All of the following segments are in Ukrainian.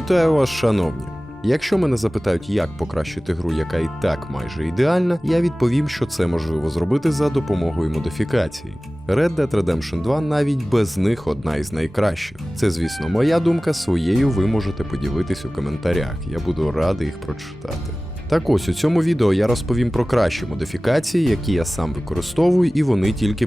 Вітаю вас, шановні! Якщо мене запитають, як покращити гру, яка і так майже ідеальна, я відповім, що це можливо зробити за допомогою модифікації. Red Dead Redemption 2 навіть без них одна із найкращих. Це, звісно, моя думка, своєю ви можете поділитись у коментарях. Я буду радий їх прочитати. Так ось у цьому відео я розповім про кращі модифікації, які я сам використовую, і вони тільки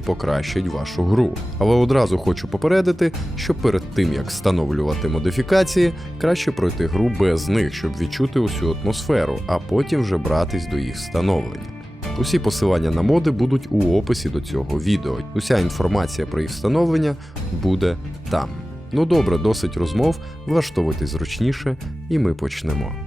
покращать вашу гру. Але одразу хочу попередити, що перед тим як встановлювати модифікації, краще пройти гру без них, щоб відчути усю атмосферу, а потім вже братись до їх встановлення. Усі посилання на моди будуть у описі до цього відео. Уся інформація про їх встановлення буде там. Ну добре, досить розмов, влаштовуйтесь зручніше, і ми почнемо.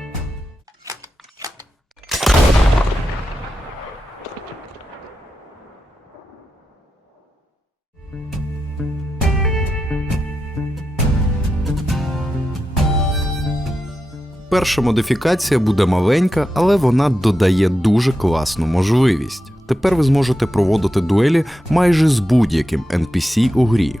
Перша модифікація буде маленька, але вона додає дуже класну можливість. Тепер ви зможете проводити дуелі майже з будь-яким NPC у грі.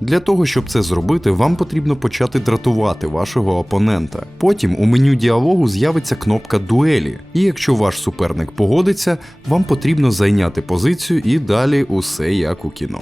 Для того, щоб це зробити, вам потрібно почати дратувати вашого опонента. Потім у меню діалогу з'явиться кнопка дуелі, і якщо ваш суперник погодиться, вам потрібно зайняти позицію і далі усе як у кіно.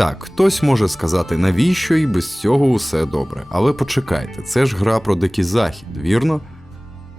Так, хтось може сказати, навіщо і без цього усе добре. Але почекайте, це ж гра про дикий захід, вірно?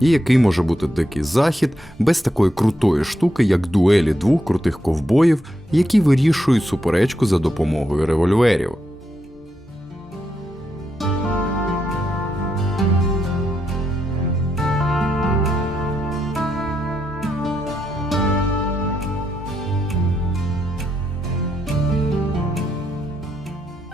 І який може бути дикий захід без такої крутої штуки, як дуелі двох крутих ковбоїв, які вирішують суперечку за допомогою револьверів.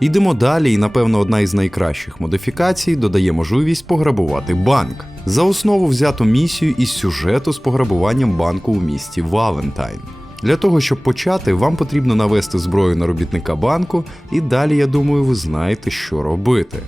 Ідемо далі, і напевно одна із найкращих модифікацій додає можливість пограбувати банк. За основу взято місію із сюжету з пограбуванням банку у місті Валентайн. Для того, щоб почати, вам потрібно навести зброю на робітника банку, і далі, я думаю, ви знаєте, що робити.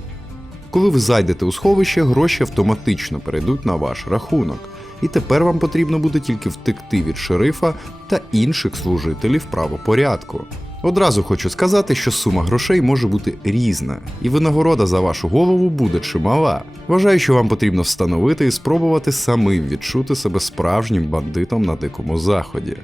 Коли ви зайдете у сховище, гроші автоматично перейдуть на ваш рахунок. І тепер вам потрібно буде тільки втекти від шерифа та інших служителів правопорядку. Одразу хочу сказати, що сума грошей може бути різна, і винагорода за вашу голову буде чимала. Вважаю, що вам потрібно встановити і спробувати самим відчути себе справжнім бандитом на дикому заході.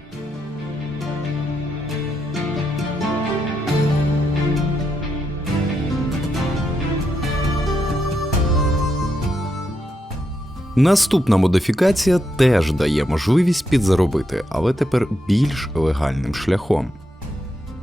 Наступна модифікація теж дає можливість підзаробити, але тепер більш легальним шляхом.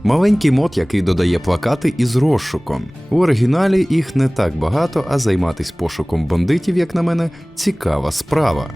Маленький мод, який додає плакати із розшуком. У оригіналі їх не так багато, а займатись пошуком бандитів, як на мене, цікава справа.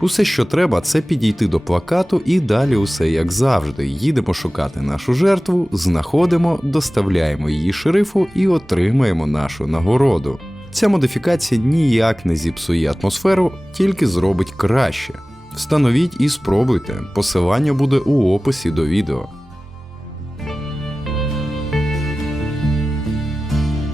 Усе, що треба, це підійти до плакату і далі усе як завжди. Їдемо шукати нашу жертву, знаходимо, доставляємо її шерифу і отримаємо нашу нагороду. Ця модифікація ніяк не зіпсує атмосферу, тільки зробить краще. Встановіть і спробуйте, посилання буде у описі до відео.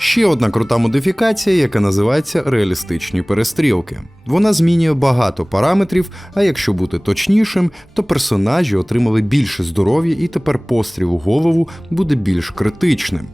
Ще одна крута модифікація, яка називається реалістичні перестрілки. Вона змінює багато параметрів, а якщо бути точнішим, то персонажі отримали більше здоров'я і тепер постріл у голову буде більш критичним.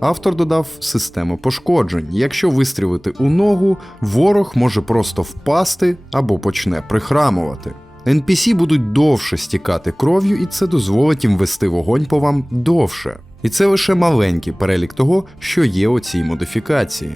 Автор додав систему пошкоджень. Якщо вистрілити у ногу, ворог може просто впасти або почне прихрамувати. NPC будуть довше стікати кров'ю, і це дозволить їм вести вогонь по вам довше. І це лише маленький перелік того, що є у цій модифікації.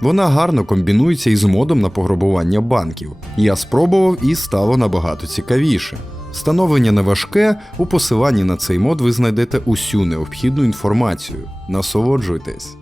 Вона гарно комбінується із модом на пограбування банків. Я спробував і стало набагато цікавіше. Встановлення не важке, у посиланні на цей мод ви знайдете усю необхідну інформацію. Насолоджуйтесь.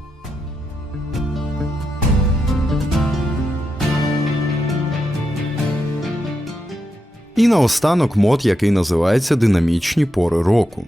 І наостанок мод, який називається Динамічні пори року.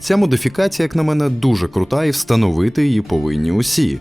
Ця модифікація, як на мене, дуже крута і встановити її повинні усі.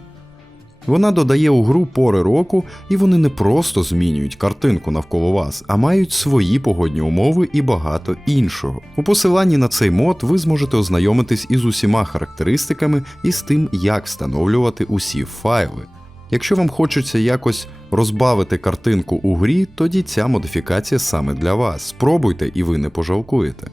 Вона додає у гру пори року, і вони не просто змінюють картинку навколо вас, а мають свої погодні умови і багато іншого. У посиланні на цей мод ви зможете ознайомитись із усіма характеристиками і з тим, як встановлювати усі файли. Якщо вам хочеться якось розбавити картинку у грі, тоді ця модифікація саме для вас. Спробуйте і ви не пожалкуєте.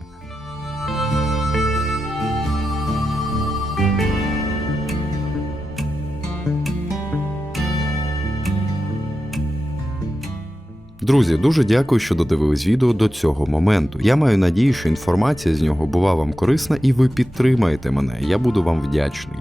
Друзі, дуже дякую, що додивились відео до цього моменту. Я маю надію, що інформація з нього була вам корисна і ви підтримаєте мене. Я буду вам вдячний.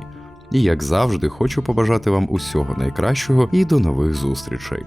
І як завжди, хочу побажати вам усього найкращого і до нових зустрічей.